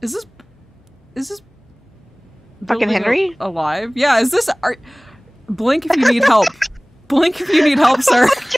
Is this is this Fucking Henry? a- alive? Yeah, is this are, Blink if you need help. Blink if you need help, oh sir.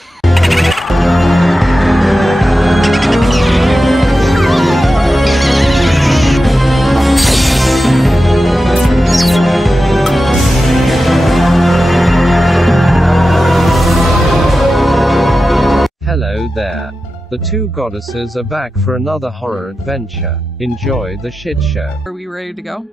Hello there. The two goddesses are back for another horror adventure. Enjoy the shit show. Are we ready to go?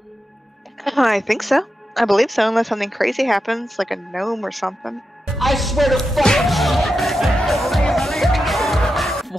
I think so. I believe so, unless something crazy happens, like a gnome or something. I swear to fuck!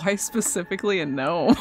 Why specifically a gnome?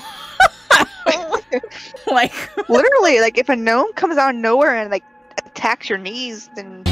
like Literally, like if a gnome comes out of nowhere and like attacks your knees, then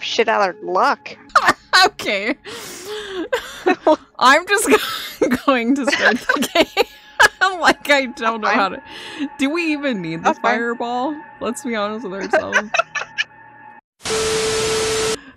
shit out of luck. okay. I'm just going to start the game. like I don't know how to. Do we even need the That's fine. fireball? Let's be honest with ourselves.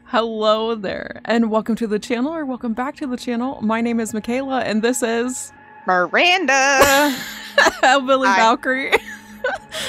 Hello there, and welcome to the channel, or welcome back to the channel. My name is Michaela, and this is Miranda. Billy. Valkyrie.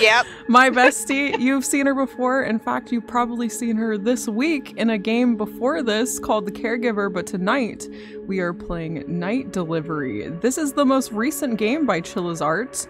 Yep. My bestie, you've seen her before. In fact, you've probably seen her this week in a game before this called The Caregiver, but tonight we are playing Night Delivery. This is the most recent game by Chilla's Arts.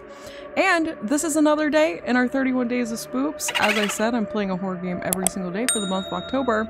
And this is another day in our 31 Days of Spoops. As I said, I'm playing a horror game every single day for the month of October.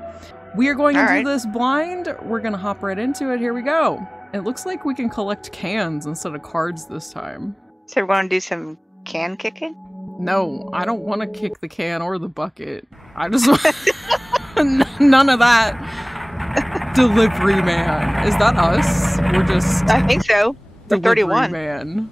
We are going All into right. this blind. We're going to hop right into it. Here we go. It looks like we can collect cans instead of cards this time. So we're going to do some can kicking. No, I don't want to kick the can or the bucket. I just want none of that. Delivery man. Is that us? We're just I think so. We're delivery 31. man.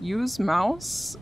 Use mouse.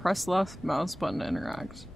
Press left mouse button to interact.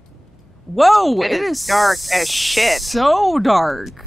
Whoa! It it is is dark as shit. So dark.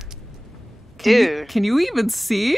Can you- Dude. can you even see?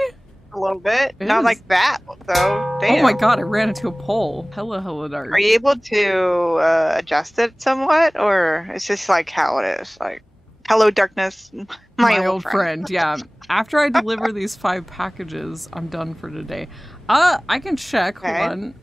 A little bit. It Not is- like that, though. Damn. Oh my god! I ran into a pole. Hella, hella dark. Are you able to uh, adjust it somewhat, or it's just like how it is? Like, hello, darkness, my, old friend. Yeah. After I deliver these five packages, I'm done for today. Uh, I can check. Okay. Hold on.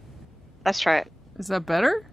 Let's try it. Is that better?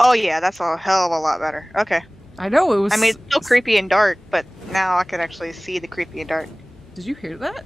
Oh yeah, that's a hell of a lot better. Okay. I know it was. I mean, it's still creepy and dark, but now I can actually see the creepy and dark. Did you hear that?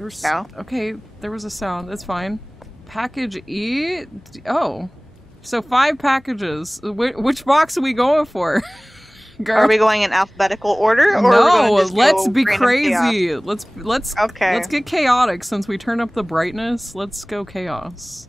There was. No. Okay, there was a sound. That's fine. Package E. Oh, so five packages. Wh- which box are we going for? Girl. Are we going in alphabetical order, or no, let's be crazy. Let's let's Okay. let's get chaotic since we turn up the brightness. Let's go chaos.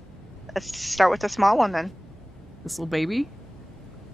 Let's start with the small one then. This little baby.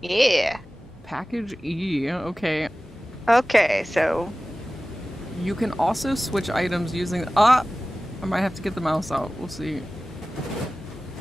Yeah. Package E. Okay. Okay, so You can also switch items using. Ah! I might have to get the mouse out. We'll see.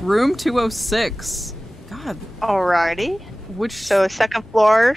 Room 206. God, alrighty. which So second floor.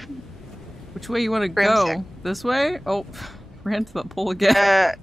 which way you want to go? six. This way? Oh, ran to the pole again. Uh,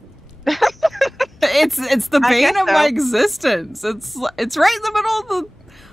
it's it's the bane of my existence. It's it's right in the middle of the.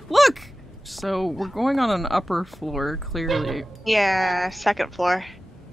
Look. So we're going on an upper floor. Clearly, yeah, second floor.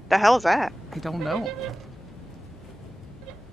The hell is that? I don't know.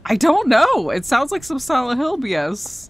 I don't know. It sounds like some Silent Hill BS.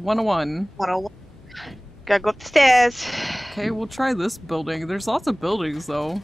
101. 101. Gotta go up the stairs. Okay, we'll try this building. There's lots of buildings though.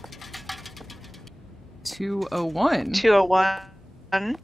201. 201.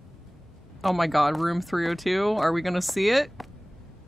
Oh my god, room 302. Are we gonna see it?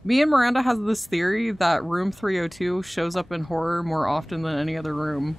Me and Miranda has this theory that room 302 shows up in horror more often than any other room.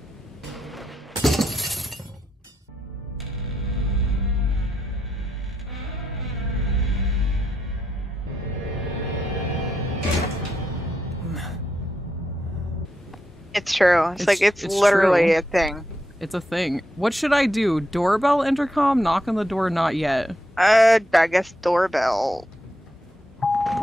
True. It's, It's- like it's, it's literally true. a thing. It's a thing. What should I do? Doorbell intercom? Knock on the door? Not yet. Uh, I guess doorbell.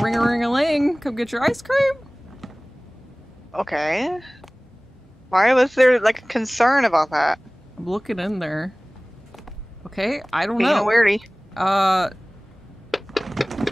Ring a ring a ling. Come get your ice cream. Okay. Why was there like a concern about that? I'm looking in there. Okay, I don't Being know. a weirdie. Uh,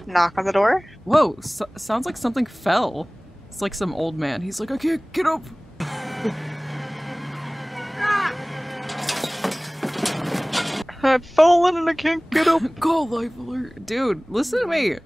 Knock on the door. whoa, so- sounds like something fell. It's like some old man. He's like, I can't get up. I've fallen and I can't get up. Call life alert. Dude, listen to me.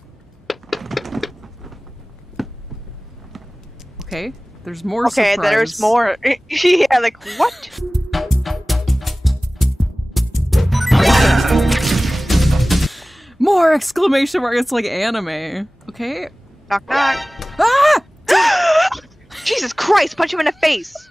Okay, there's more Okay, surprise. there's more. yeah, like, what? More exclamation mark. It's like anime. Okay? Knock, knock. Ah! Jesus Christ, punch him in the face.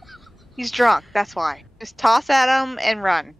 He's drunk. That's why. Just toss at him and run.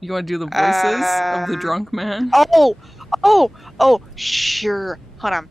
You want to do the voices of the Um, drunk man? Oh, oh, oh. Sure. Hold on.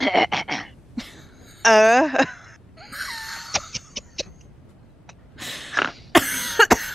uh.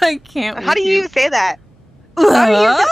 I can't. How do with you say that? How do you?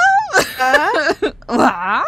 Uh, Ah!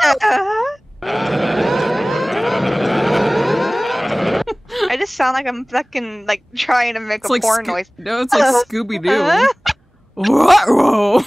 uh, I just sound like I'm fucking like trying to make It's a like porn Sco- noise. No, it's like Uh, Scooby Doo. uh,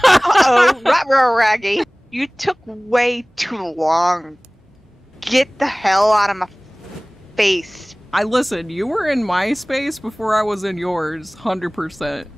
oh, Raggy. You took way too long. Get the hell out of my face. I listen. You were in my space before I was in yours. Hundred percent.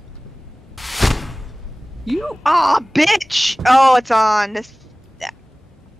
You, Aw, bitch! Oh, it's on. This.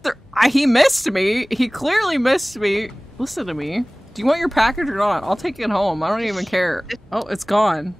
there, I, he missed me. He clearly missed me. Listen to me. Do you want your package or not? I'll take it home. I don't even care. Oh, it's gone.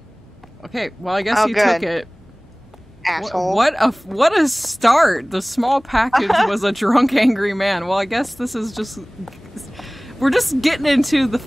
Okay, well I guess Oh, you good. took it. Asshole. What a what a start! The small package was a drunk, angry man. Well, I guess this is just we're just getting into the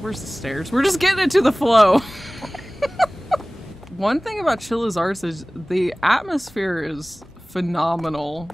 where's the stairs? We're just getting into the flow. One thing about Chilla's Arts is the atmosphere is phenomenal.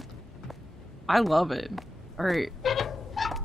I love it. All right,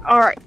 Alright.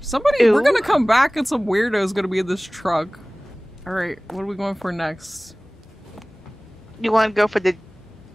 Somebody, we're gonna come back and some weirdo is gonna be in this truck. All right, what are we going for next? You want to go for the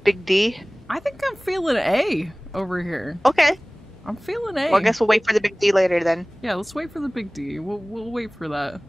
big D? I think I'm feeling A over here. Okay. I'm feeling A. Well, I guess we'll wait for the big D later then. Yeah, let's wait for the big D. We'll we'll wait for that.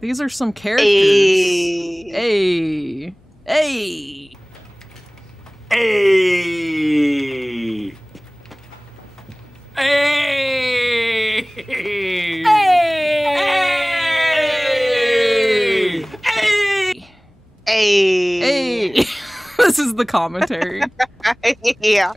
These are some characters. A. A. A. A. Hey! Hey! Hey! Hey! Ayy. A. this is the commentary. yeah.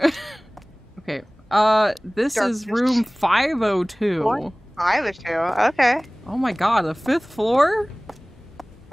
Okay. Uh this is room 502. What? I was too. Okay. Oh my god, the fifth floor?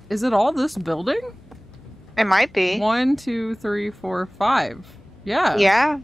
Is it all this building? It might be. One, two, three, four, five. Yeah. Yeah.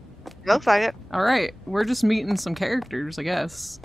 Looks like it. All right, we're just meeting some characters, I guess.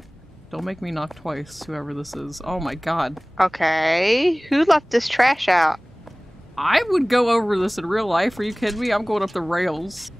Don't make me knock twice, whoever this is. Oh my god. Okay. Who left this trash out? I would go over this in real life. Are you kidding me? I'm going up the rails.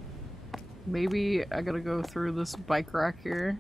Maybe I gotta go through this bike rack here.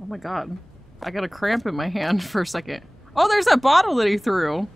Oh my god. I got a cramp in my hand for a second. Oh, there's that bottle that he threw.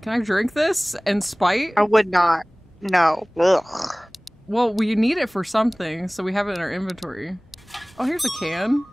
Can I drink this in spite? I would not. No. Ugh. Well, we need it for something, so we have it in our inventory. Oh, here's a can.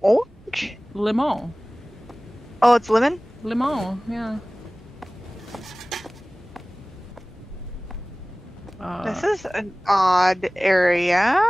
Orange? Limon. Oh, it's lemon? Limon, yeah. Uh, This is an odd area.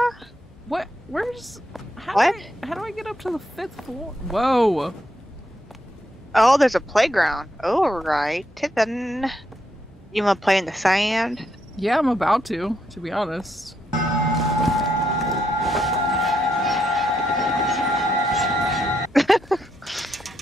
what? Where's? How What? Do I, how do I get up to the fifth floor? Whoa! Oh, there's a playground. Alright. Then. You want to play in the sand? Yeah, I'm about to. To be honest.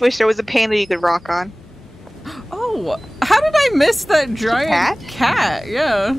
Wish there was a pane that you could rock on. Oh, how did I miss that giant cat? cat? Yeah.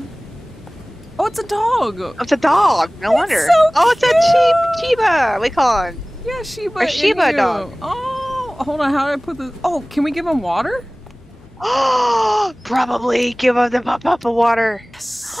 Oh, it's a dog. Oh, it's a dog. No It's wonder. so oh, it's a cheap Chiba. We call it. Yeah, Shiba. A Shiba Inu. dog. Oh, hold on. How do I put this? Oh, can we give him water? Probably give him the pop up of water. Yes.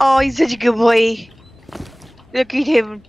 oh, he's such a good boy. Look at him.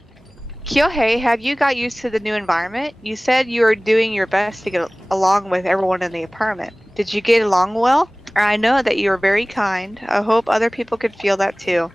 Kyohei, have you got used to the new environment? You said you were doing your best to get along with everyone in the apartment. Did you get along well? I know that you are very kind. I hope other people could feel that too.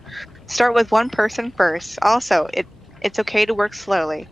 Start with one person first. Also, it it's okay to work slowly.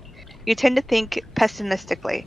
You tend to think pessimistically.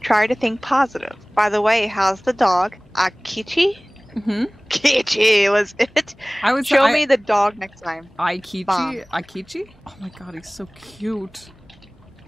Try to think positive. By the way, how's the dog? Akichi? Mm-hmm. Kichi was it. I would Show I- me the dog next time. Aikichi. Bomb. Aikichi? Oh my god, he's so cute.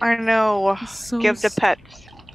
I know. He's so Give the pet.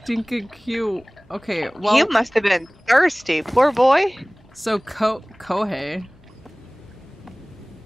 stinking cute. Okay, well, you must have been thirsty, poor boy. So Ko Kohei.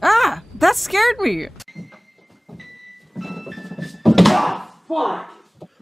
Ah, that scared me.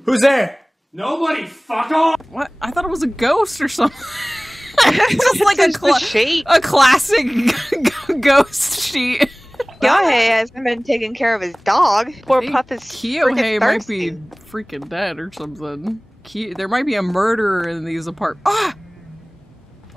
Who's there? Nobody. Fuck off. What? I thought it was a ghost or something. it's Just like a It's the cla- sheep. a classic ghost sheet. Kyohei hasn't been taking care of his dog. Poor think pup is Kyohei might be freaking dead or something. Ki- there might be a murderer in these apartments. Ah!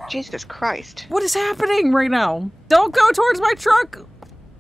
Jesus Christ. What is happening right now? Don't go towards my truck.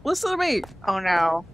Listen to me. Oh no.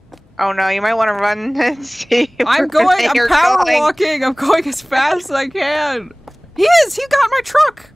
Oh no, you might want to run and see. I'm going. I'm power going. walking. I'm going as fast as I can. He is. He got my truck.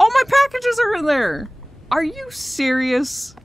All my packages are in there. Are you serious?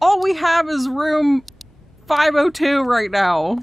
All we have is room 502 right now.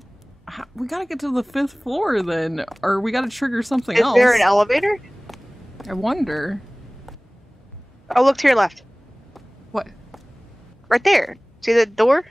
We gotta get to the fifth floor then, or we gotta trigger something Is else. Is there an elevator? I wonder. Oh, look to your left. What? Right there. See the door?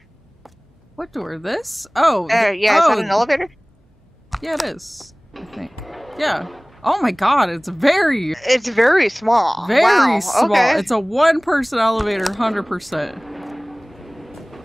What door? This? Oh. There, th- yeah, is oh, that an oh. elevator? Yeah, it is. I think. Yeah. Oh my god, it's very, It's very small. very wow. small. Okay. It's a one person elevator, 100%.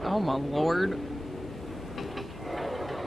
Oh my lord.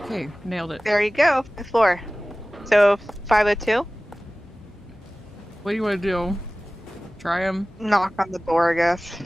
Okay, nailed it. There you go. The floor. So 502. What do you want to do? Try him? Knock on the door, I guess.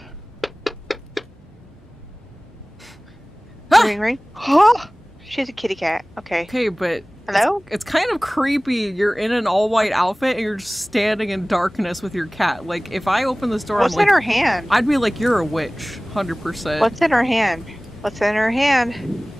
Ring ring. Oh, she's a kitty cat. Okay. Okay, but Hello. it's kind of creepy. You're in an all white outfit and you're just standing in darkness with your cat. Like, if I open this door, What's I'm like, in her hand? I'd be like, you're a witch, 100%. What's in her hand? What's in her hand?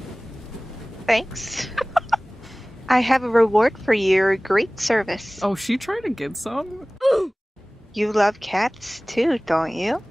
Thanks. I have a reward for your great service. Oh, she trying to get some? You love cats too, don't you?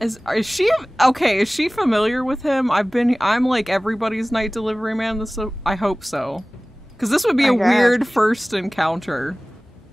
Is is she okay? Is she familiar with him? I've been. I'm like everybody's night delivery man. This I hope so, because this would be I a guess. weird first encounter.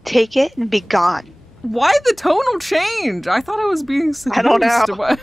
Take it and be gone. Why the tonal change? I thought I was being seduced. I don't know.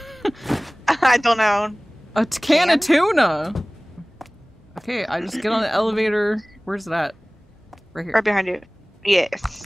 I don't know. A t- can of tuna. Okay, I just get on the elevator. Where's that? Right here. Right behind you. Yes.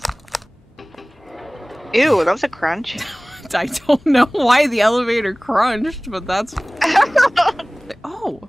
Ew, that was a crunch. I don't know why the elevator crunched, but that's oh.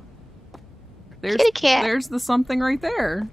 There's Kitty cat. there's the something right there.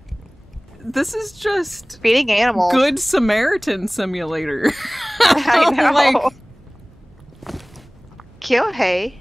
This is just Feeding animals. Good Samaritan simulator. I know. Like- Kyohei,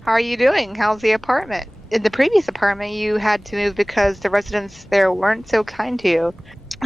how are you doing? How's the apartment? In the previous apartment, you had to move because the residents there weren't so kind to you.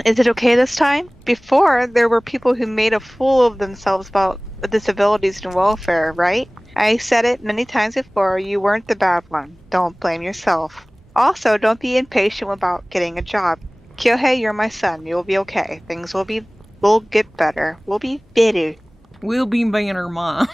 Is it okay this time? Before, there were people who made a fool of themselves about disabilities and welfare, right? I said it many times before, you weren't the bad one. Don't blame yourself. Also, don't be impatient about getting a job. Kyohei, you're my son. You'll be okay. Things will be will get better. We'll be better. we'll be being her mom.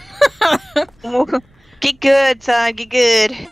Get good, son. Get good.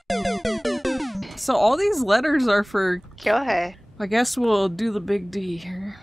so all these letters are for Kyohei. I guess we'll do the big D here.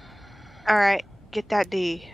All right, get that D.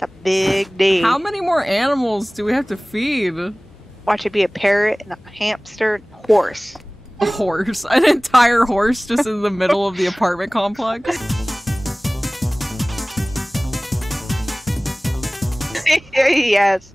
The big D. How many more animals do we have to feed? Watch it be a parrot and a hamster and a horse. A horse. An entire horse just in the middle of the apartment complex. yes.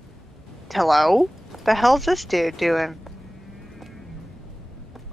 Hello? The hell's this dude doing?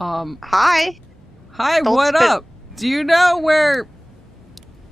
Um Hi. Hi, Don't what up? Do you know where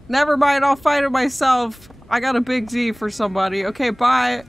Never mind, I'll find it myself. I got a big D for somebody. Okay, bye.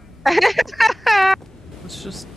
It's just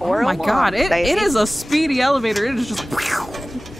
Oh my god, it, it is a speedy elevator. It is just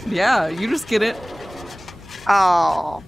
Yeah, you just get it. Oh.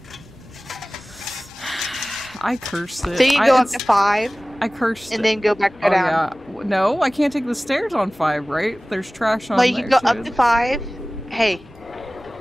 I cursed it. So you I, go up to five I cursed and it. then go back oh, down. yeah. No, I can't take the stairs on five, right? There's trash on Like you can go up to five. Hey,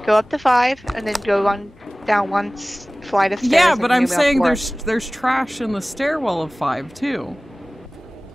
go up to five and then go on down one s- flight of stairs. Yeah, but I'm saying there's there's trash in the stairwell of five too.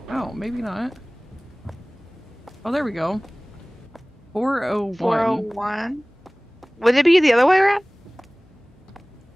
Oh, maybe not. Oh, there we go. 401. 401. Would it be the other way around?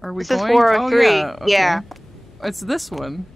Are we This is going? 403, Oh, oh yeah. okay. yeah. It's this one.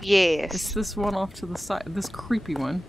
Yes. It's this one off to the side. This creepy one.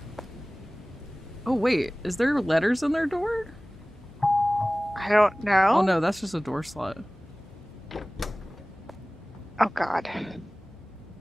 Oh wait, is there letters in their door? I don't know. Oh no, that's just a door slot. Oh God.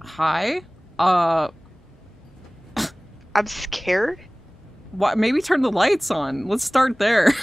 Hi. Uh, I'm scared. What? Maybe turn the lights on. Let's start there.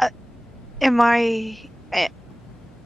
Am I eh,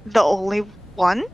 the only one?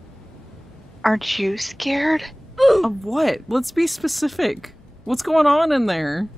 Aren't you scared? of what? Let's be specific. What's going on in there?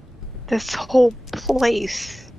This whole place.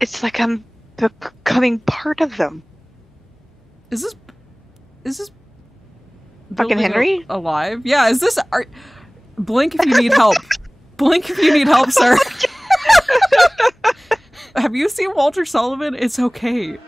It's like I'm becoming part of them. Is this? Is this? Fucking Henry? alive? Yeah. Is this? Are, blink if you need help. blink if you need help, oh sir. Have you seen Walter Sullivan? It's okay.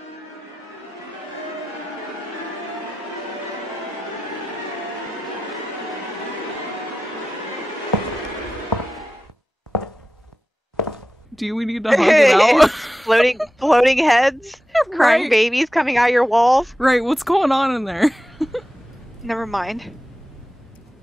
Do we need to hug it out? floating, floating heads, crying Right. babies coming out your walls. Right, what's going on in there? Never mind.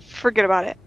Forget about it.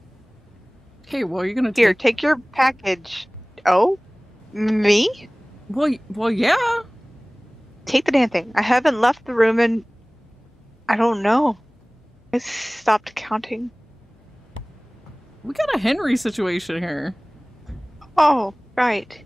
Okay, well, you're gonna Here, take. take your package. Oh, me? Well, well, yeah. Take the damn thing. I haven't left the room in. I don't know. I stopped counting. We got a Henry situation here. Oh, right.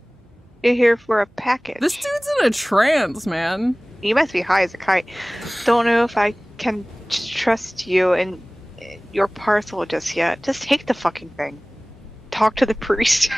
Here for a package. This dude's in a trance, man. You must be high as a kite. Don't know if I can trust you and your parcel just yet. Just take the fucking thing. Talk to the priest.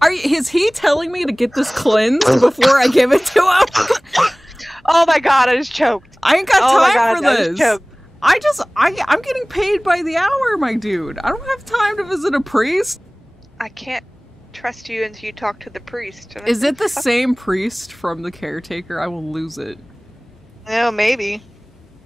Are you, is he telling me to get this cleansed before I give it to him? oh my god, I just choked. I ain't got oh my time god, for I just this. choked. I just I I'm getting paid by the hour, my dude. I don't have time to visit a priest. I can't trust you until you talk to the priest. And Is it the same priest from the caretaker? I will lose it. No, maybe.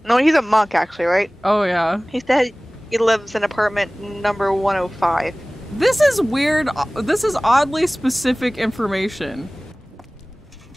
No, he's a monk actually, right? Oh yeah. He said he lives in apartment number 105. This is weird. This is oddly specific information.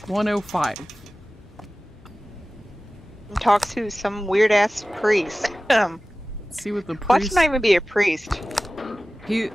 105. And talk to some weird ass priest. See what the priest. Watch not even be a priest. He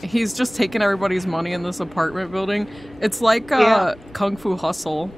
he's just taking everybody's money in this apartment building. It's like uh, Yeah. Kung Fu Hustle.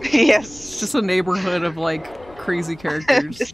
It's yes. just a neighborhood of like crazy characters.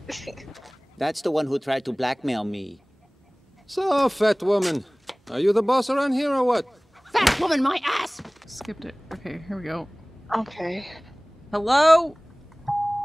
That's the one who tried to blackmail me. So, fat woman, are you the boss around here or what? Fat woman, my ass! Skipped it. Okay, here we go. okay. Hello?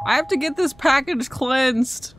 I have to get this package cleansed.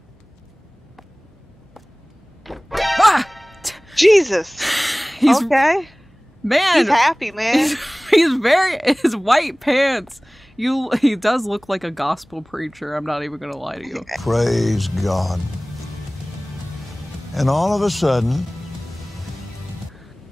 Ah! Jesus. He's okay. man. He's happy, man. He's very his white pants. You he does look like a gospel preacher. I'm not even gonna lie to you. Praise God. And all of a sudden,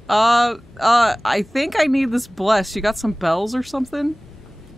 Uh uh I think I need this blessed. You got some bells or something?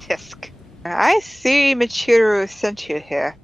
Tisk. I see Michiru sent you here.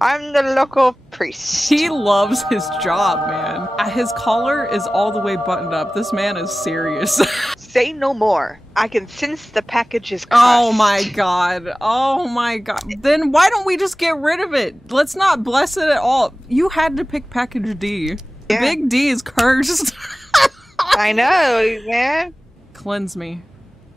I'm the local priest. He loves his job, man. Uh, His collar is all the way buttoned up. This man is serious. Say no more. I can sense the package is oh my god. Oh my god. Then why don't we just get rid of it? Let's not bless it at all. You had to pick package D. Yeah. Big D is cursed. I know, man. Cleanse me.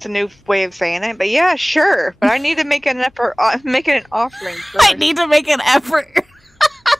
It's a new way of saying it, but yeah, sure. But I need to make an effort, uh, make an offering first I need to make an effort.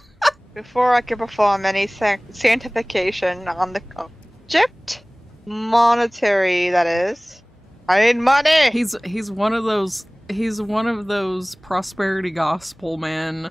before I can perform any sanctification on the object. Monetary, that is. I need money. He's he's one of those he's one of those prosperity gospel man.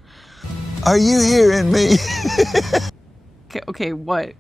are you hearing me? Okay, okay, what?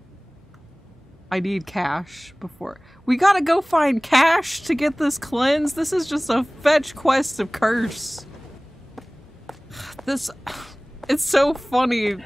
I need cash before. We gotta go find cash to get this cleansed. This is just a fetch quest of curse. This it's so funny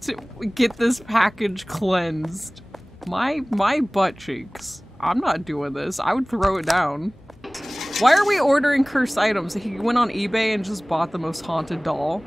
to get this package cleansed. My my butt cheeks. I'm not doing this. I would throw it down. Why are we ordering cursed items? He went on eBay and just bought the most haunted doll.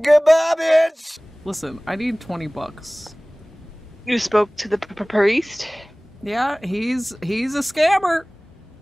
Goodbye, bitch. Listen, I need 20 bucks. You spoke to the p- priest Yeah, he's he's a scammer.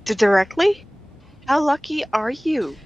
D- directly. How lucky are you?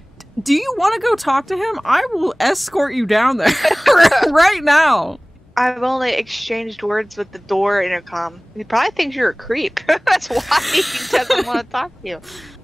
Do you want to go talk to him? I will escort you down there right now. I've only exchanged words with the door intercom. He probably thinks you're a creep. That's why he doesn't want to talk to you.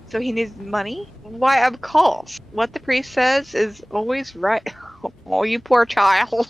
So he needs money? Why of course. What the priest says is always right. Oh, you poor child.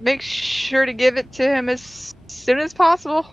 Make sure to give it to him as soon as possible.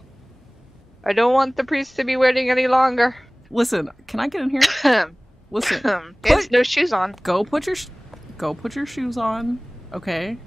I don't want the priest to be waiting any longer. Listen, can I get in here? Listen, Put- no shoes on. go put your go put your shoes on. Okay,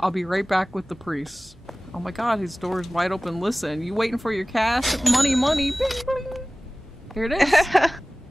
I'll be right back with the priest. Oh my God, his door is wide open. Listen, you waiting for your cash? Money, money. Bing, bing. Here it is.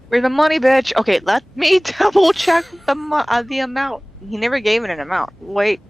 Where's the money, bitch? Okay, let me double check the uh, the amount. He never gave it an amount. Wait,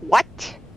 what?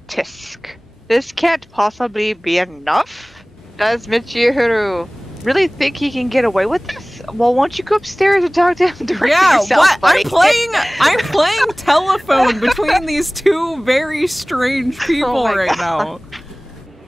Tisk. This can't possibly be enough. Does Michiru really think he can get away with this? Well, won't you go upstairs and talk to him directly Yeah, yourself, what? buddy? I'm playing. I'm playing telephone between these two very strange oh people Oh right God. now.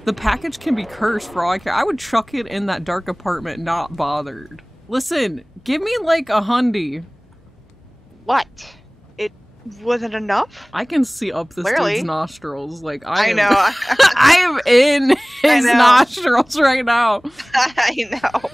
The package can be cursed for all I care. I would chuck it in that dark apartment, not bothered. Listen, give me like a hundy. What? It wasn't enough? I can see up this Clearly. dude's nostrils. Like I, I am- know. I am in his nostrils right now. I know.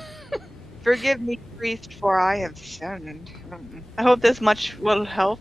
Forgive me, priest, for I have sinned. I hope this much will help.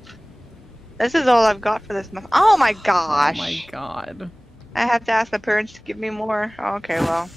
This is all I've got for this month. Oh my gosh! Oh my god. I have to ask my parents to give me more. Okay, well.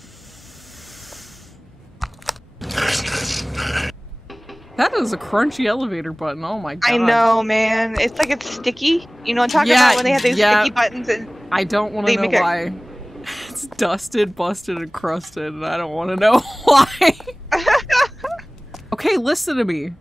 That is a crunchy elevator button. Oh my god. I know, man. It's like it's sticky. You know what I'm talking Yeah, about when they have these yeah. sticky buttons and I don't want to They know make it- why. It's dusted, busted, and crusted, and I don't want to know why. okay, listen to me.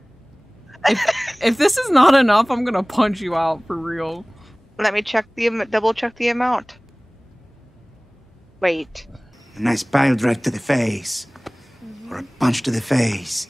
If, if this is not enough, I'm gonna punch you out for real. let me check the double check the amount. Wait. A nice pile drive to the face. Mm-hmm. Or a punch to the face.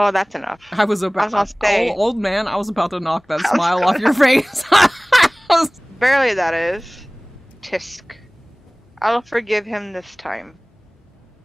Oh, that's enough. I was about, I was gonna oh, say. old, old man. I was about to knock that I smile off your face. Was- Barely that is. Tisk. I'll forgive him this time.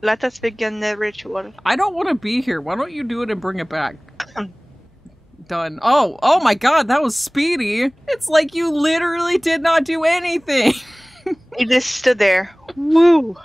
Let us begin the ritual. I don't want to be here. Why don't you do it and bring it back? Done. Oh, oh my god, that was speedy. It's like you literally did not do anything. He just stood there. Woo!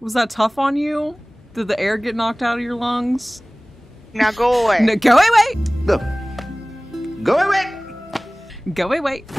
Was that tough on you? Did the air get knocked out of your lungs? Now go away. No, go away! Go. Go away! Go away!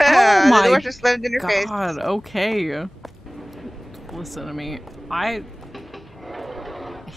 Oh the my door just slammed in your face. God, okay. Listen to me. I.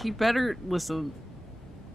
He better listen.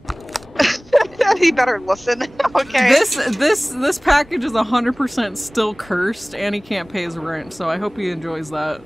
he better listen. okay. This this this package is hundred percent still cursed, and he can't pay his rent. So I hope he enjoys that.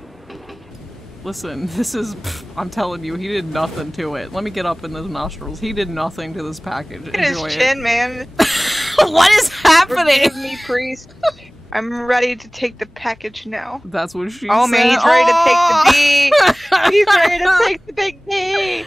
Listen, this is. pff, I'm telling you, he did nothing to it. Let me get up in those nostrils. He did nothing to this package. Look at his Enjoy chin, man. what is happening? Forgive me, priest. I'm ready to take the package now. That's what she Oh said. man, he's ready Oh! to take the D. Oh. He's ready to take the big D.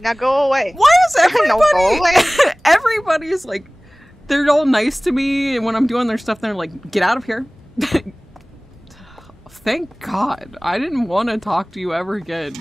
Now go away. Why is everybody? everybody's like, they're all nice to me, and when I'm doing their stuff, they're like, "Get out of here." Thank God, I didn't want to talk to you ever again.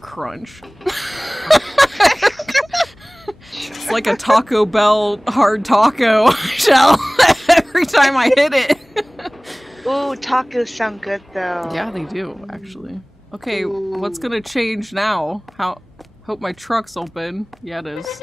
Crunch. it's like a Taco Bell hard taco shell every time I hit it. Ooh, tacos sound good though. Yeah, they do actually. Okay, what's gonna change now? How? Hope my truck's open. Yeah, it is.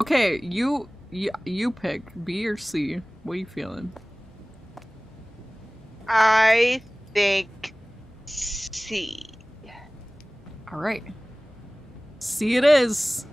Okay, you you, you pick B or C. What are you feeling? I think C. All right. C it is.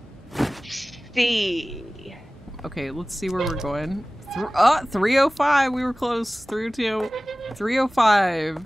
C. Okay, let's see where we're going. Th- uh, 305. We were close. 302. 305.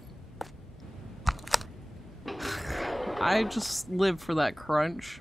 I just live for that crunch.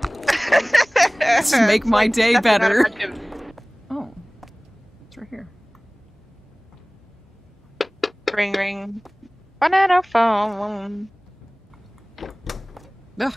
Just make my day better. Oh, it's right here. Ring ring. Banana phone. Ugh.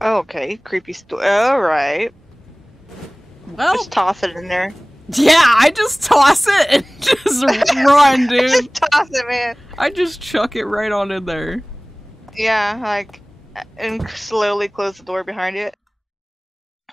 Okay, creepy story. All right, Well, just toss it in there. yeah, I just toss it and just run, dude. Just toss it, man. I just chuck it right on in there. Yeah, like, and slowly close the door behind it.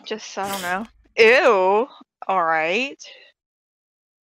Just I don't know. Ew. All right,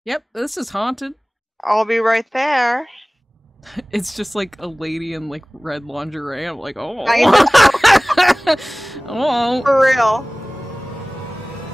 Yep, this is haunted. I'll be right there. It's just like a lady in like red lingerie. I'm like, oh, I oh. For real.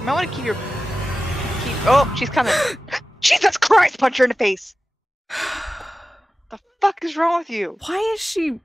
You might want to keep your. Keep. Oh, she's coming. Jesus Christ! Punch her in the face. the fuck is wrong with you? Why is she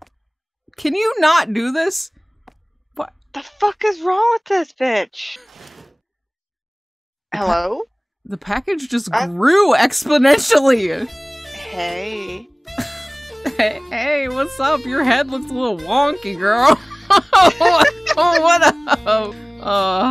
Can you not do this? What the fuck is wrong with this bitch? Hello? The package just I- grew exponentially. Hey. Hey, hey, what's up? Your head looks a little wonky, girl. oh, what up? Uh,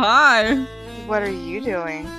hi. What are you doing?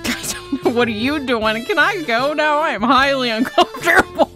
What are you doing? Can I go now? I am highly uncomfortable.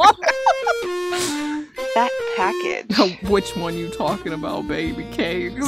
That package. Which one you talking about, baby cakes?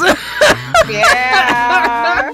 yeah.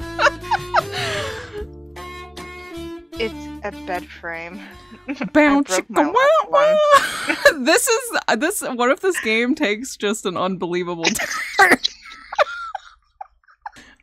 it's a bed frame. Bounce. broke my last one. this is uh, this. What if this game takes just an unbelievable turn?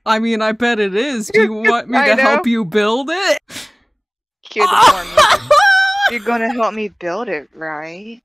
I mean, I bet it is. Do you want me to know. help you build it? The. You're gonna help me build it, right?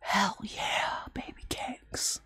Hell yeah, baby cakes.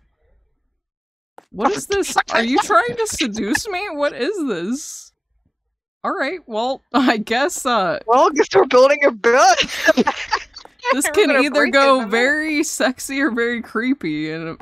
What is this? Are you trying to seduce me? What is this? All right, well, I guess uh Well, guess we're building a bed. this can either go very sexy or very creepy and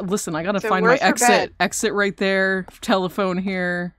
listen, I gotta So find my exit. bed? Exit right there. Telephone here,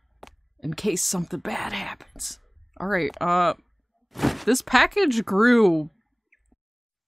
in case something bad happens. All right. Uh, this package grew.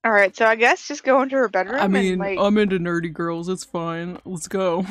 All right, so I guess just go into her bedroom. I mean, and, like, I'm into nerdy girls. It's fine. Let's go.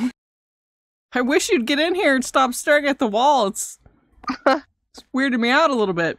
I wish you'd get in here and stop staring at the wall. It's, it's weirding me out a little bit.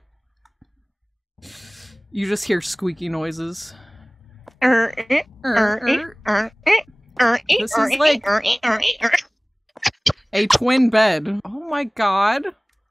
You just hear squeaky noises. er, Er, er, This is like-. A twin bed. Oh my god.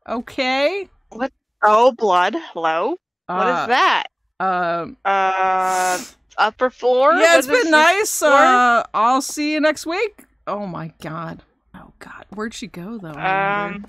Okay. What? Oh, blood. Hello. What is Uh, that? Um. Uh, upper floor. yeah, it's been nice. floor? Uh, I'll see you next week. Oh my god. Oh god. Where'd she go though? I? Um,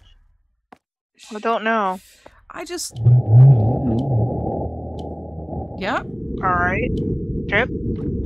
I don't know. I just. Yep. All right. Drip,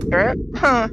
drip. Huh.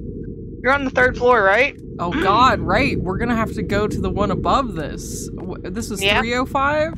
You're on the third floor, right? Oh god. Right. We're gonna have to go to the one above this. This is Yeah. 305.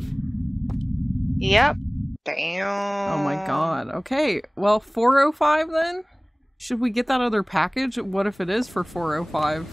Yep. Damn. Oh my god. Okay. Well, 405 then. Should we get that other package? What if it is for 405?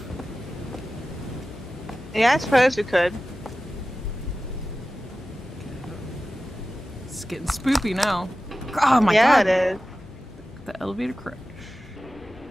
Yeah, I suppose we could. It's getting spoopy now. Oh my yeah, god. it is. The elevator crash.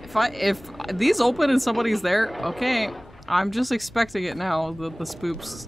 If I if these open and somebody's there, okay. I'm just expecting it now that the spoops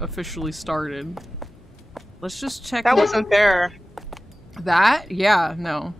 officially started. Let's just check That wasn't there. that. Yeah, no.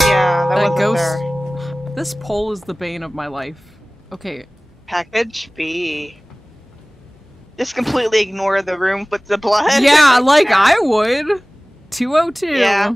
Yeah, that, That wasn't ghost. there. This pole is the bane of my life. Okay, Package B. Just completely ignore the room with the blood. yeah, like I would. 202. Yeah.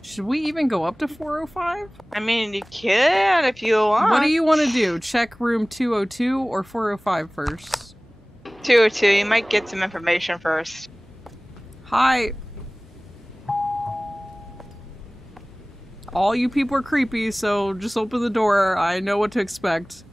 Should we even go up to 405? I mean, you can if you want. What do you want to do? Check room 202 or 405 first? Two or two. You might get some information first. Hi. All you people are creepy, so just open the door. I know what to expect.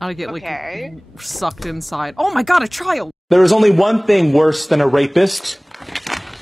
I get Okay. like sucked inside. Oh my god, a child! There is only one thing worse than a rapist.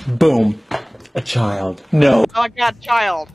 Boom. A child. No. Oh my god, child.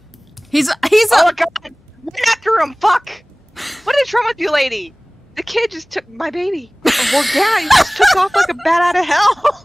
He's he's Oh a my god. Get after him, fuck! What is wrong with you, lady? The kid just took my baby. Well, yeah, he just took off like a bat out of hell.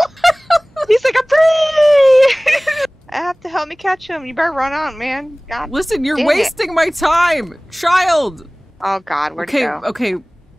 He's like, I'm free! I have to help me catch him. You better run on, man. God. listen. You're Damn it. wasting my time, child. Oh god, where'd okay, he go? okay.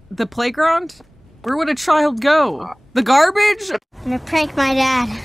The playground. Where would a child go? The garbage? I'm gonna prank my dad.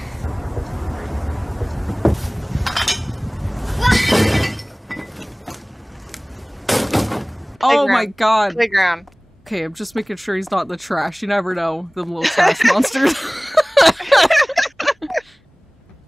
Oh my god. Playground. Okay, I'm just making sure he's not in the trash. You never know, them little trash monsters.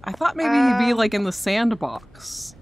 I thought maybe he'd be Um, like in the sandbox.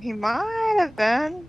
He might have been.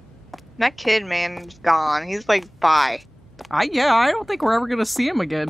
That kid, man, is gone. He's like, bye. I yeah, I don't think we're ever gonna see him again.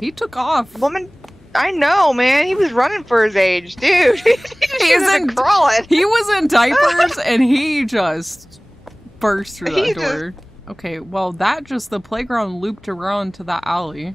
He took off. Woman, I know, man. He was running for his age, dude. he was in- crawling. He was in diapers and he just burst through that He just- door. Okay, well that just the playground looped around to that alley.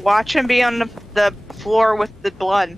Watch him be on the, the floor with the blood.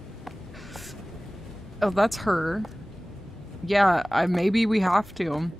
Oh, that's her. Yeah, I, maybe we have to.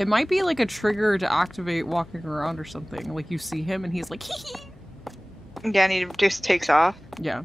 It might be like a trigger to activate walking around or something. Like you see him and he's like, hee hee. Yeah, and he just takes off. Yeah.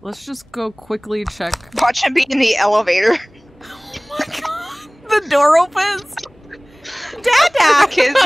Let's just go quickly check. Watch him be in the elevator. Oh my god! The door opens! Dada! Kids.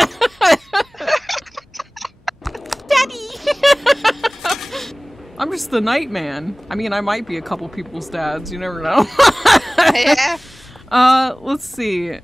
Daddy! I'm just the night man. I mean, I might be a couple people's dads. You never know. yeah. uh, let's see.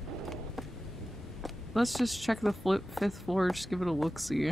Let's just check the flip fifth floor. Just give it a look. See.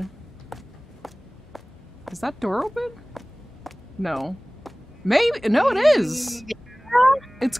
Is that door open? No. Maybe. No, it is. It's.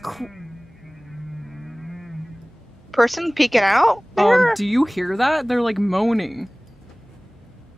Person peeking out. um. Do you hear that? They're like moaning.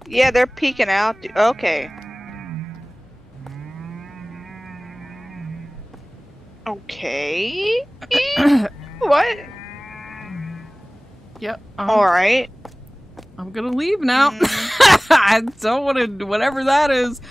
yeah, they're peeking out. Okay. Okay. what? Yep. Um, All right. I'm gonna leave now. I don't want to. Do whatever that is.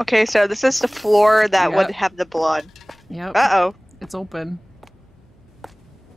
Okay, so this is the floor that Yep. would have the blood. Yep. Uh oh. It's open.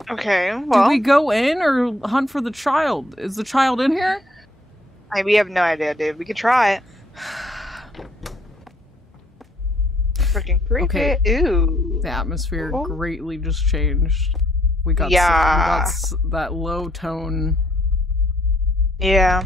Okay. Well, Do we go in or hunt for the child? Is the child in here? I- we have no idea, dude. We could try it. Freaking creepy. Okay. Ooh. The atmosphere Oh. greatly just changed. We got, s- Yeah. we got that low tone. Yeah.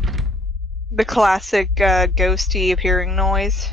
The classic uh, ghosty appearing noise.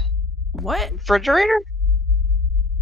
What? Refrigerator?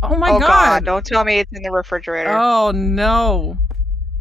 Oh my oh god! Don't tell me it's in the refrigerator. Oh no!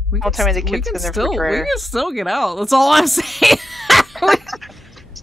We Don't tell me the kid's in the still, We can still get out. That's all I'm saying.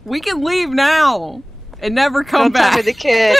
we, can leave now and never come Don't tell me the kid.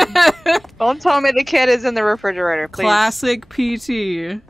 Don't tell me the kid is in the refrigerator, please. Classic PT.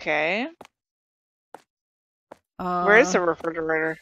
Okay. Uh, Where is the refrigerator?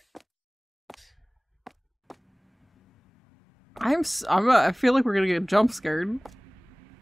I'm. I'm. A, I feel like we're gonna get jump scared.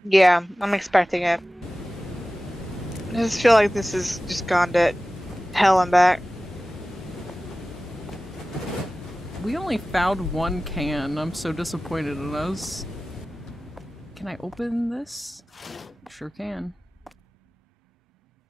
Yeah, I'm expecting it. I just feel like this is just gone to hell and back. We only found one can. I'm so disappointed in us. Can I open this? Sure can.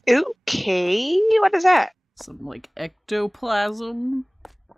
Okay, what is that? Some like ectoplasm.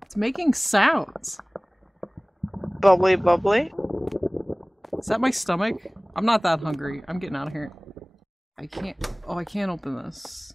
It's making sounds. Bubbly, bubbly. Is that my stomach? I'm not that hungry. I'm getting out of here. I can't. Oh, I can't open this.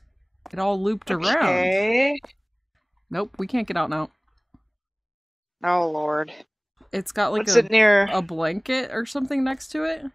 It all looped around. Okay. Nope, we can't get out now. Oh lord. It's got like What's a, it near? a blanket or something next to it.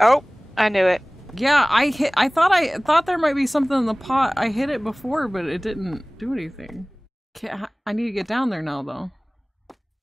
Oh, I knew it. Yeah, I hit. I thought I thought there might be something in the pot. I hit it before, but it didn't do anything. Can't, I need to get down there now, though.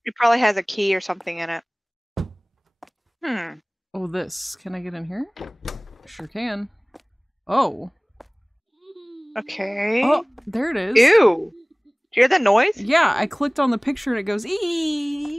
It probably has a key or something in it. Hmm. Oh, this. Can I get in here? Sure can. Oh. Okay. Oh, there it is. Ew. Do you hear that noise? Yeah, I clicked on the picture and it goes ee.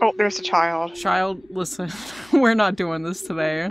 Oh, there's a child. Child, listen, we're not doing this today.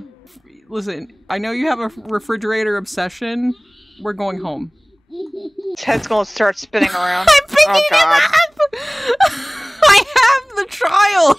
Listen, I know you have a refrigerator obsession. We're going home. His head's gonna start spinning around. I'm picking oh god. it up. I have the child.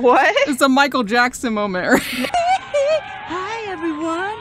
What? It's a Michael Jackson moment. Hi, everyone.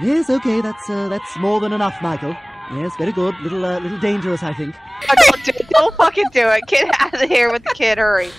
yes, okay, that's uh, that's more than enough, Michael. Yes, very good. Little uh, little dangerous, I think. Oh, don't do it. Don't fucking do it. Get out of here with the kid. Hurry.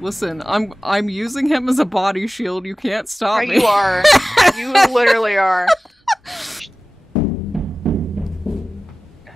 Listen, I'm I'm using him as a body shield. You can't stop me. you are. you literally are.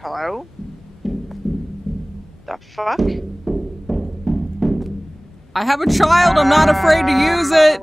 Hello? The fuck? I have a child. I'm not afraid to use it.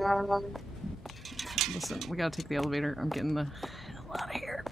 Listen, we gotta take the elevator. I'm getting the hell out of here.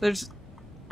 There's,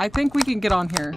I think we can get on here.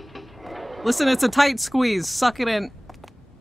Listen, it's a tight squeeze. Suck it in.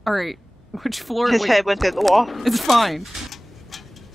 All right, which floor? His wait, head went through the wall. It's fine.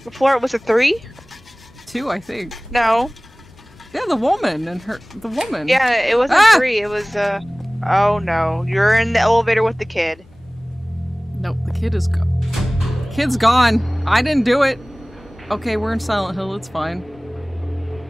The floor was a three? Two, I think. No. Yeah, the woman and her. The woman. Yeah, it wasn't Ah! three. It was uh. Oh no, you're in the elevator with the kid. Nope, the kid is gone. Kid's gone. I didn't do it. Okay, we're in Silent Hill. It's fine.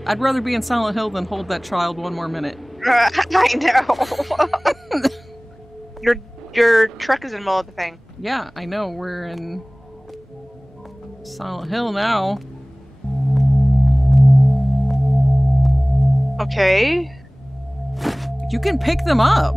I'd rather be in Silent Hill than hold that child one more minute. Uh, I know. your your truck is in the middle of the thing. Yeah, I know. We're in Silent Hill now. Okay. You can pick them up.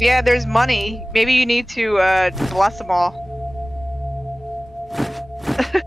Yeah, there's money. Maybe you need to uh, bless them all.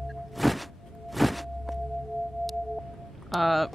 Uh,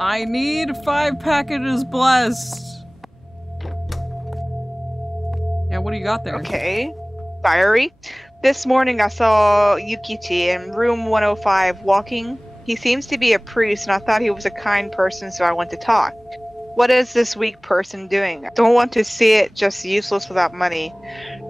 I need five packages blessed. Yeah, what do you got there? Okay. Diary. This morning I saw Yukichi in room 105 walking. He seems to be a priest, and I thought he was a kind person, so I went to talk. What is this weak person doing? Don't want to see it, just useless without money.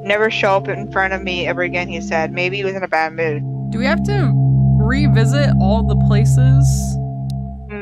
Never show up in front of me ever again, he said. Maybe he was in a bad mood. Do we have to revisit all the places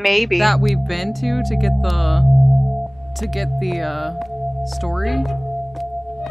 Maybe. that we've been to to get the to get the uh story?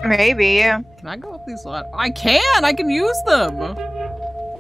Maybe, yeah. Can I go up these ladders? I can! I can use them!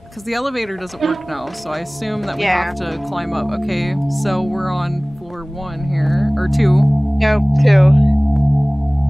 Because the elevator doesn't work now, so I assume that we Yeah. have to climb up. Okay, so we're on floor one here. Or two. No, two.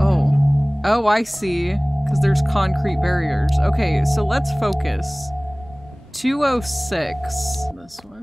Oh. Oh, I see. Because there's concrete barriers. Okay, so let's focus. 206. This one.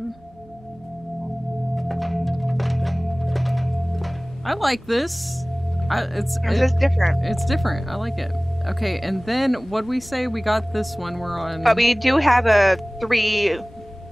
I like this. I, it's This it- is different. it's different. I like it. Okay, and then what we say? We got this one. We're on. But we do have a three,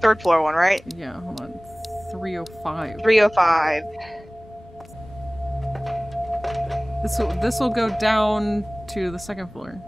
third floor one, right? Yeah, hold on. 305. 305. This will this will go down to the second floor.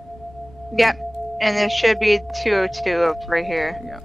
Yep. And it should be 202 up right here. Yeah.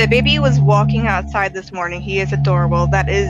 The baby was walking outside this morning. He is adorable. That is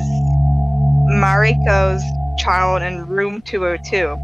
Mariko's child in room 202.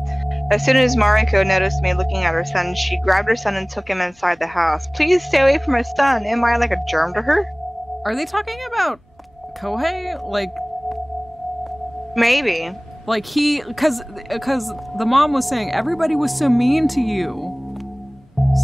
As soon as Mariko noticed me looking at her son, she grabbed her son and took him inside the house. Please stay away from my son. Am I like a germ to her? Are they talking about Kohei? Like Maybe. Like he, cause, cause the mom was saying everybody was so mean to you.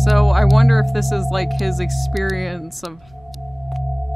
So I wonder if this is like his experience of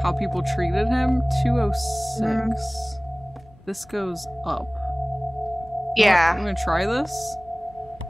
how people treated him. 206. Mm-hmm. This goes up. Oh, yeah. I'm gonna try this.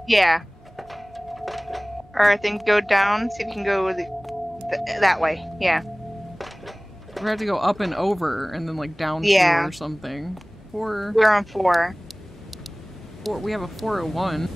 Yeah. Or I think go down. See if you can go the, th- that way. Yeah. We're gonna have to go up and over and then like down Yeah. or something. Four, We're on four. four, we have a 401.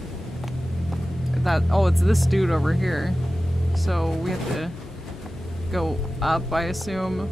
That, oh, it's this dude over here. So we have to go up, I assume,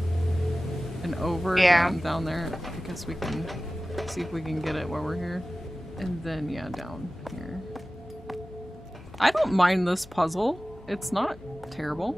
and over Yeah. and down there. I guess we can see if we can get it while we're here. And then, yeah, down here. I don't mind this puzzle. It's not terrible.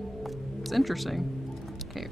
It's interesting. Okay.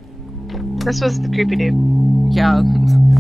This was the creepy dude. Yeah,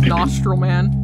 nostril man.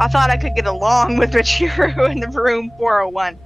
I thought I could get along with Richiru in the room 401.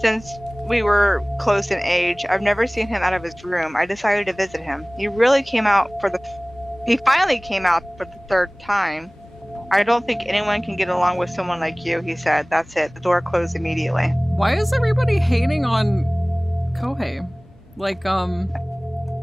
Since we were close in age, I've never seen him out of his room. I decided to visit him. He really came out for the. He finally came out for the third time. I don't think anyone can get along with someone like you, he said. That's it. The door closed immediately. Why is everybody hating on Kohei? Like, um,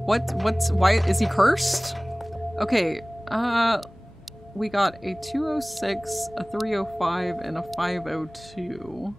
what, what's, why, is he cursed? Okay, uh, we got a 206, a 305, and a 502.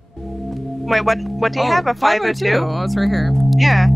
Wait, what? What do you Oh, have? A 502? Oh, it's right here. Yeah.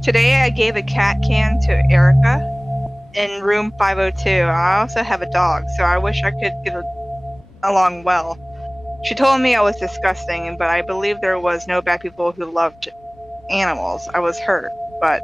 Today I gave a cat can to Erica in room 502. I also have a dog, so I wish I could get along well. She told me I was disgusting, but I believe there was no bad people who loved animals. I was hurt, but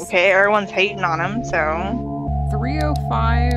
okay, everyone's hating on him, so 305,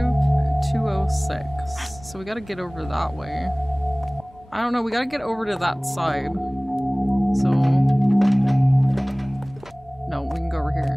206. So we gotta get over that way. I don't know, we gotta get over to that side. So. No, we can go over here.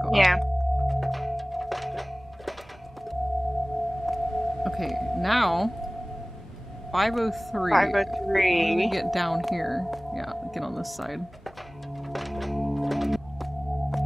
Go up. yeah. Okay, now. 503. 503. We get down here. Yeah, get on this side.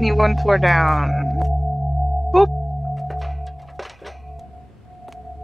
Need one floor down.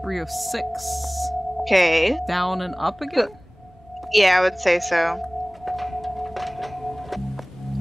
306. Okay. Down and up again? Yeah, I would say so.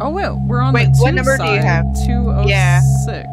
Oh wait, we're on Wait, the two what number do you side. have? Two oh Yeah. six.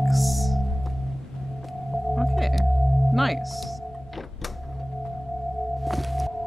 Okay, nice.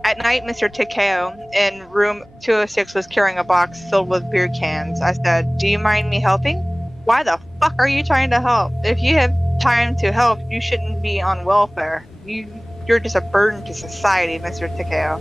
At night, Mr. Takeo in room 206 was carrying a box filled with beer cans. I said, Do you mind me helping? Why the fuck are you trying to help? If you have time to help, you shouldn't be on welfare. You, you're just a burden to society, Mr. Takeo.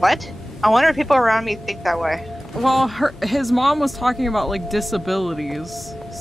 What? I wonder if people around me think that way. Well, her his mom was talking about like disabilities,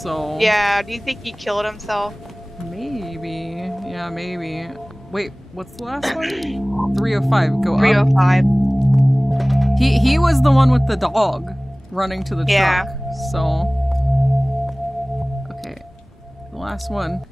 so Yeah, do you think he killed himself? maybe, yeah, maybe. Wait, what's the last one? Three hundred five. Go up. 305. He he was the one with the dog running to the Yeah. truck. So okay, the last one.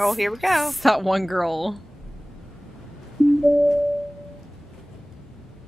Oh, here we go. That one girl.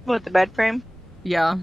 What, the bed frame? Yeah.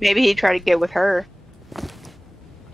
Maybe he tried to get with her.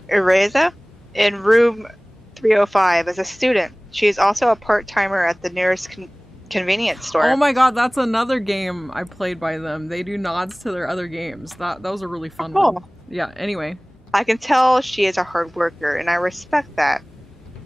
Ereza? In room 305 as a student. She is also a part timer at the nearest con- convenience store. Oh my god, that's another game I played by them. They do nods to their other games. That that was a really fun cool. one. Yeah. Anyway. I can tell she is a hard worker, and I respect that.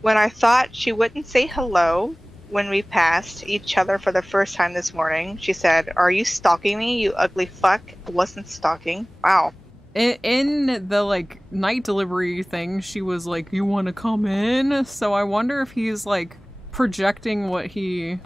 When I thought she wouldn't say hello when we passed each other for the first time this morning, she said, Are you stalking me, you ugly fuck? I wasn't stalking. Wow. In, in the like night delivery thing, she was like, "You want to come in?" So I wonder if he's like projecting what he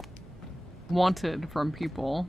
wanted from people.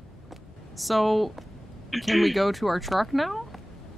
So, can we go to our truck now?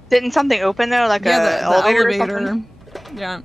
Didn't something open there, like yeah, a the, the elevator, or elevator. Yeah.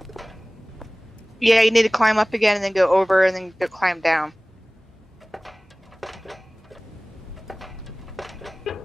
Yeah, you need to climb up again and then go over and then go climb down.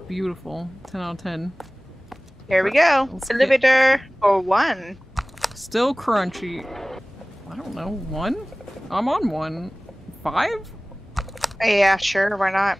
Beautiful. 10 out of 10. Here we go. Let's get- Elevator for one. Still crunchy. I don't know. One? I'm on one. Five? Yeah, sure, why not?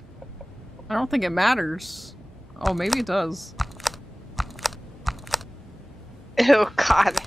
I don't think it matters. Oh, maybe it does. Oh god.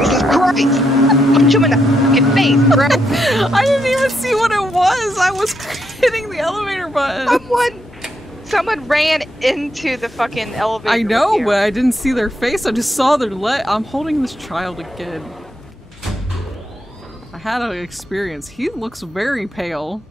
Jesus Christ! Punch him in the fucking face, bro! I didn't even see what it was. I was hitting the elevator button. Someone, someone ran into the fucking elevator. I know, but I didn't see their face. I just saw their leg. I'm holding this child again. I had an experience. He looks very pale.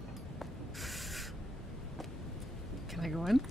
Can I go in?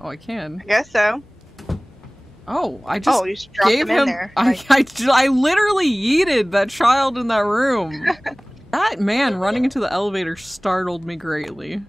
Oh, I can. I guess so. Oh, I just Oh, you just dropped gave him in him. there. I, I, I literally yeeted that child in that room. that man running into the elevator startled me greatly.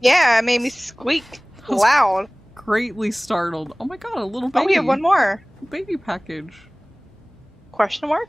Yeah, it made me squeak loud. Greatly startled. Oh my god, a little baby. Oh, we have one more. Baby package. Question mark?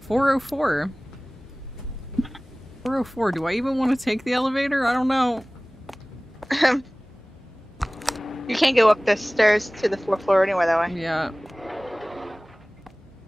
404. 404. Do I even want to take the elevator? I don't know. You can't go up the stairs to the fourth floor anyway that way. Yeah.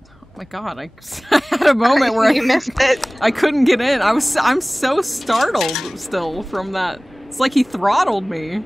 Oh my god, I, had a moment where I missed it. I couldn't get in. I was I'm so startled still from that. It's like he throttled me.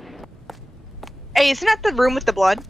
Hey, isn't that the room with the blood?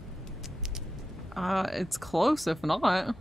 Uh, it's close if not.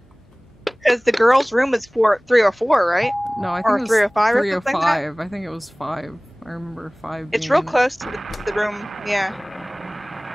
Because the girl's room is four, three or four, right? No, I think Or it was 305 or something like that? 305. I think it was five. I remember five. It's real in it. close to the, the room. Yeah.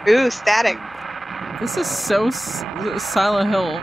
Ooh, static. This is so s- Silent Hill.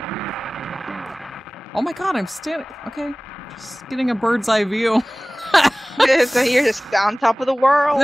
Oh my god, I'm standing. Okay, just getting a bird's eye view. so you're just on top of the world.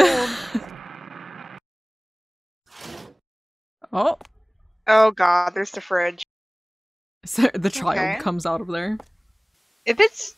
oh, oh god, there's the fridge. so the child Okay. comes out of there. If it's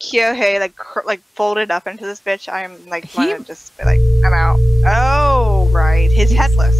Kyohei like cr- like folded up into this bitch, I'm like He- just like, I'm out. Oh right, he's headless.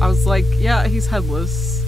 I was like, yeah, he's headless.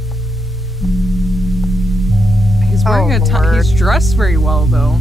He's oh, wearing Oh, a. He's dressed very well though.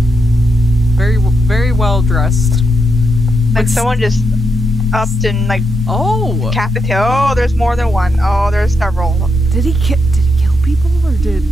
Very, very well dressed. Like someone just upped and like Oh, decapitated. Oh, there's more than one. Oh, there's several. did he ki- Did he kill people or did?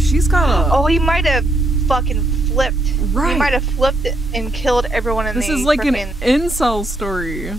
She's got a. Oh, he might have fucking flipped. Right. He might have flipped it and killed everyone in This the This is like an incel story.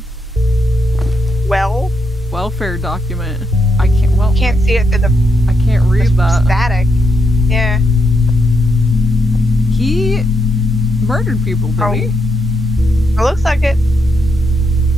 well. Welfare document. I can't. Well, Can't see it through the I can't read that. static. Yeah. He murdered people, did Oh. he? It looks like it.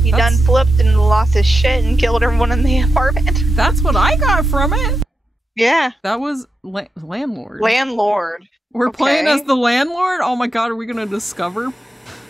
He That's- done flipped and lost his shit and killed everyone in the apartment. That's what I got from it. Yeah. That was la- landlord. Landlord. We're playing as the landlord. Oh my god, are we gonna discover?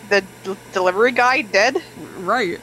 The d- delivery guy dead? Right.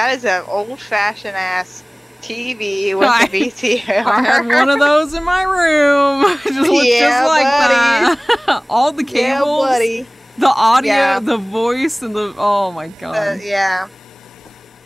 That is an old fashioned ass TV with I- a VCR. I had one of those in my room. Just Yeah, just like that. All the Yeah, cables, buddy. the audio, Yeah. the voice, and the oh my god. Uh, yeah.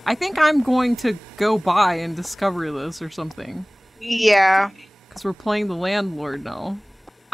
I think I'm going to go by and discover this or something Yeah. because we're playing the landlord now.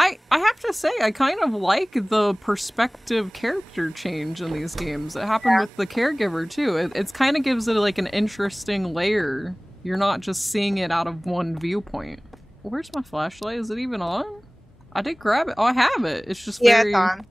I I have to say I kind of like the perspective character change in these games. It happened with the caregiver too. It it's kind of gives it like an interesting layer. You're not just seeing it out of one viewpoint. Where's my flashlight? Is it even on? I did grab it. Oh, I have it. It's just Yeah, very it's on.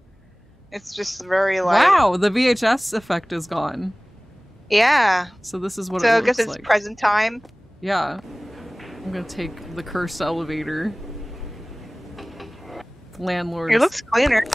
It's just very like. wow. The VHS effect is gone. Yeah. So this is what so it I looks guess it's like. present time. Yeah. I'm gonna take the cursed elevator. The landlord. It looks cleaner.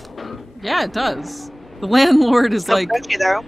Yeah, it does. The landlord is Still like, crunchy, though.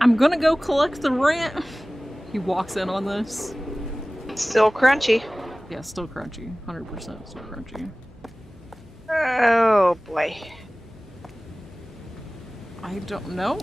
I'm gonna go collect the rent. He walks in on this. Still crunchy. Yeah, still crunchy. 100% still crunchy. Oh boy. I don't know.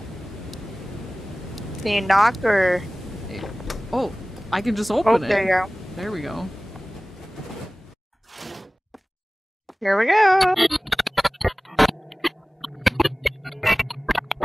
Can you knock or? Eh, oh, I can just Oh, open it. there you go. There we go. Here we go.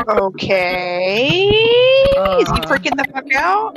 Okay. Is he Uh. freaking the fuck out?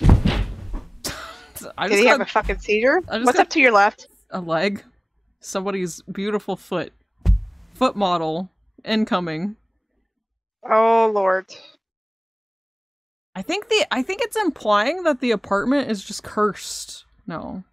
I Did he have a fucking seizure? What's up to your left? a leg. Somebody's beautiful foot. Foot model incoming. Oh lord. I think the I think it's implying that the apartment is just cursed. No.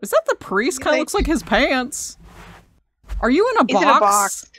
Is that the priest? Kind of looks like his pants. Are you in a box? in a box.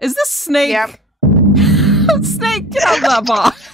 Is this Snake? Yep. snake, get out of that box.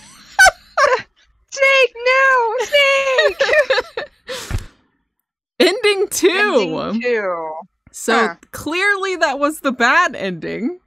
Snake, no, snake. Ending two. Ending two. So Huh. clearly that was the bad ending.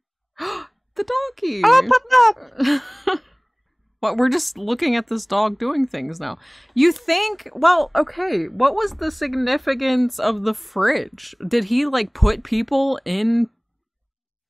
the donkey. Oh, pop up. What we're just looking at this dog doing things now. You think, well, okay, what was the significance of the fridge? Did he like put people in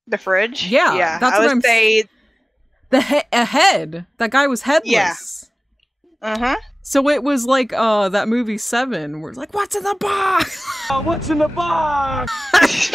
The fridge. Yeah, yeah. that's I what would I'm say. the he- a head? That guy was headless. Uh huh. So it was like uh that movie Seven, where it's like, "What's in the box?" what's in the box?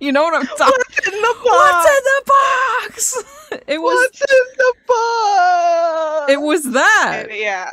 you know what I'm talking? What's in the box? What's in the box? It was. What's in the box? It was that. Yeah.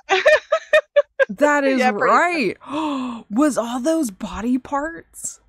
That is Yeah, right. was all those body parts?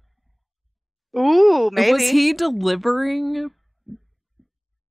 Ooh, maybe. Was he delivering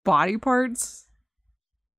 body parts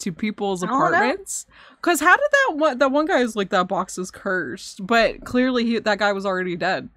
to people's I don't know. apartments? Because how did that one? That one guy is like that box is cursed, but clearly he, that guy was already dead.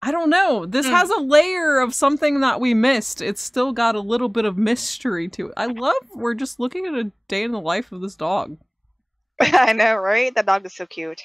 I don't know. This Hmm. has a layer of something that we missed. It's still got a little bit of mystery to it. I love. We're just looking at a day in the life of this dog. I know, right? That dog is so cute.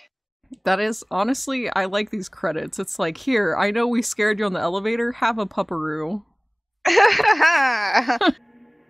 That is honestly, I like these credits. It's like, here, I know we scared you on the elevator. Have a pupperoo.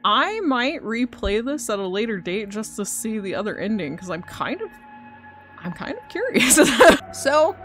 I might replay this at a later date just to see the other ending because I'm kind of, I'm kind of curious. so,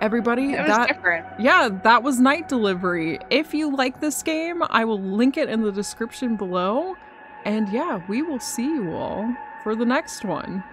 everybody, that different. yeah, that was Night Delivery. If you like this game, I will link it in the description below. And yeah, we will see you all for the next one.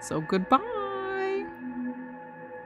So goodbye.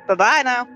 Bye bye now.